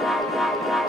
la.